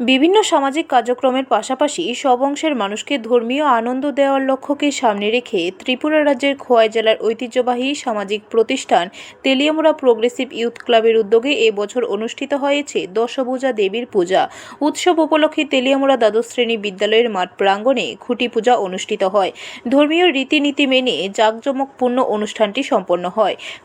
বিভিন্ন সামাজিক কার্যক্রমের পাশাপাশি সব অংশের মানুষকে ধর্মীয় আনন্দ দেওয়ার লক্ষ্যকে সামনে রেখে ত্রিপুরা রাজ্যের খোয়াই জেলার ঐতিহ্যবাহী সামাজিক প্রতিষ্ঠান তেলিয়ামুড়া প্রোগ্রেসিভ ইউথ ক্লাবের উদ্যোগে এ বছর অনুষ্ঠিত হয়েছে দশভূজা দেবীর পূজা। উৎসব উপলক্ষে তেলিয়ামুড়া দ্বাদশ শ্রেণি বিদ্যালয়ের মাঠ প্রাঙ্গণে খুঁটি পূজা অনুষ্ঠিত হয়। ধর্মীয় রীতিনীতি মেনে জাঁকজমকপূর্ণ অনুষ্ঠানটি সম্পন্ন হয়।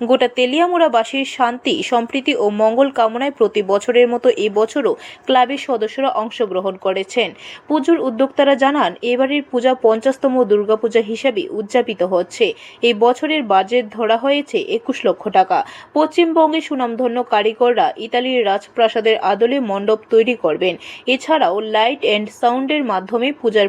গোটা তেলিয়ামুড়াবাসীর শান্তি, সম্প্রীতি ও মঙ্গল কামনায় প্রতি বছরের মতো এবছরও ক্লাবের সদস্যরা অংশগ্রহণ করেছেন। পুজোর উদ্যোক্তারা জানান, এবারের পূজা পঞ্চাশতম দুর্গাপূজা হিসেবে উদযাপিত হচ্ছে। এই বছরের বাজেট ধরা হয়েছে একুশ লক্ষ টাকা। পশ্চিমবঙ্গে সুনামধন্য কারিগররা ইতালির রাজপ্রাসাদের আদলে মণ্ডপ তৈরি করবেন। এছাড়াও লাইট অ্যান্ড সাউন্ডের মাধ্যমে পূজার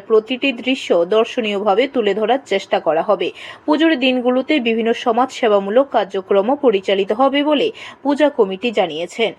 প্রতিটি দৃশ্য দর্শনীয়ভাবে তুলে ধরার চেষ্টা করা হবে। পুজোর দিনগুলোতে বিভিন্ন সমাজসেবামূলক কার্যক্রমও পরিচালিত হবে বলে পূজা কমিটি জানিয়েছেন।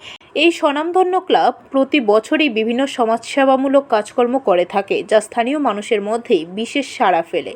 এই স্বনামধন্য ক্লাব প্রতি বছরই বিভিন্ন সমাজসেবামূলক কাজকর্ম করে থাকে, যা স্থানীয় মানুষের মধ্যেই বিশেষ সাড়া ফেলে।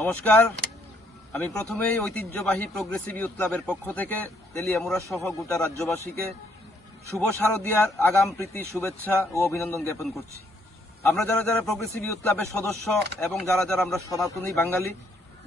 নমস্কার। আমি প্রথমেই ঐতিহ্যবাহী প্রোগ্রেসিভ ইউথ ক্লাবের পক্ষ থেকে তেলিয়ামুরা সহ গোটা রাজ্যবাসীকে শুভ শারদিয়ার আগাম প্রীতি, শুভেচ্ছা ও অভিনন্দন জ্ঞাপন করছি। আমরা যারা যারা প্রোগ্রেসিভ ইউথ ক্লাবের সদস্য এবং যারা যারা আমরা সনাতনী বাঙালি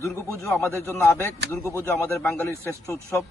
দুর্গাপুজো আমাদের জন্য আবেগ দুর্গাপুজো আমাদের বাঙালির শ্রেষ্ঠ উৎসব।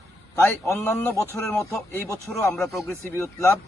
তাই অন্যান্য বছরের মতো এই বছরও আমরা প্রোগ্রেসিভ ইউথ ক্লাব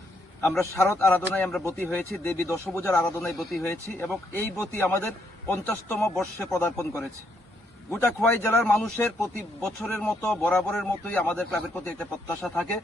আমরা শারদ আরাধনায় আমরা ব্রতী হয়েছি, দেবী দশভূজার আরাধনায় ব্রতী হয়েছি এবং এই ব্রতী আমাদের পঞ্চাশতম বর্ষে পদার্পণ করেছে। গোটা খোয়াই জেলার মানুষের প্রতি বছরের মতো, বরাবরের মতোই আমাদের ক্লাবের প্রতি একটা প্রত্যাশা থাকে।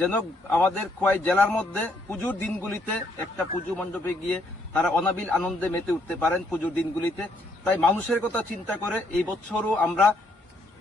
যেন আমাদের খোয়াই জেলার মধ্যে পুজোর দিনগুলিতে একটা পুজো মণ্ডপে গিয়ে তারা অনাবিল আনন্দে মেতে উঠতে পারেন পুজোর দিনগুলিতে। তাই মানুষের কথা চিন্তা করে এই বছরও আমরা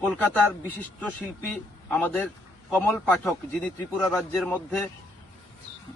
কলকাতার বিশিষ্ট শিল্পী আমাদের কমল পাঠক, যিনি ত্রিপুরা রাজ্যের মধ্যে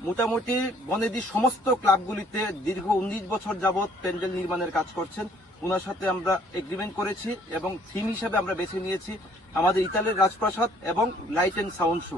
মোটামুটি বনেদি সমস্ত ক্লাবগুলিতে দীর্ঘ উনিশ বছর যাবৎ প্যান্ডেল নির্মাণের কাজ করছেন। ওনার সাথে আমরা এগ্রিমেন্ট করেছি এবং থিম হিসাবে আমরা বেছে নিয়েছি আমাদের ইতালির রাজপ্রাসাদ এবং লাইট অ্যান্ড সাউন্ড শো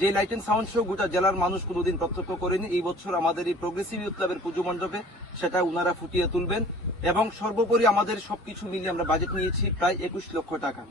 যে লাইট অ্যান্ড সাউন্ড শো গোটা জেলার মানুষ কোনোদিন প্রত্যক্ষ করেনি। এই বছর আমাদের এই প্রোগ্রেসিভ ক্লাবের পুজো মণ্ডপে সেটা ওনারা ফুটিয়ে তুলবেন এবং সর্বোপরি আমাদের সবকিছু মিলিয়ে আমরা বাজেট নিয়েছি প্রায় একুশ লক্ষ টাকা।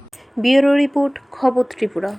ব্যুরো রিপোর্ট খবর ত্রিপুরা।